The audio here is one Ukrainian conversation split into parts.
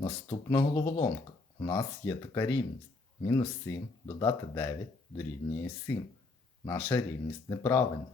Наступна головоломка. У нас є така рівність. Мінус 7 додати 9 дорівнює 7. Наша рівність неправильна.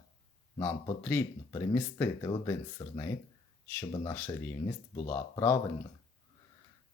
Нам потрібно перемістити один сирник, щоб наша рівність була правильною.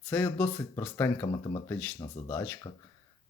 Це є досить простенька математична задачка,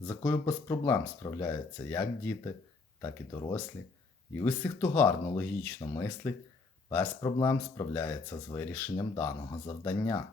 з якою без проблем справляються як діти, так і дорослі. І усі, хто гарно логічно мислить, без проблем справляється з вирішенням даного завдання.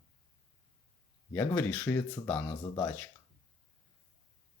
Як вирішується дана задачка?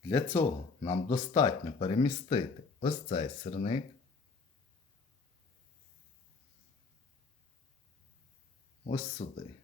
Для цього нам достатньо перемістити ось цей сирник. Ось сюди.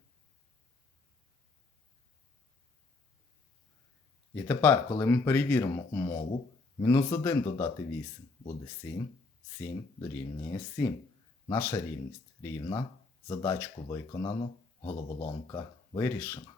І тепер, коли ми перевіримо умову, мінус 1 додати 8 буде 7, 7 дорівнює 7. Наша рівність рівна, задачку виконано, головоломка вирішена.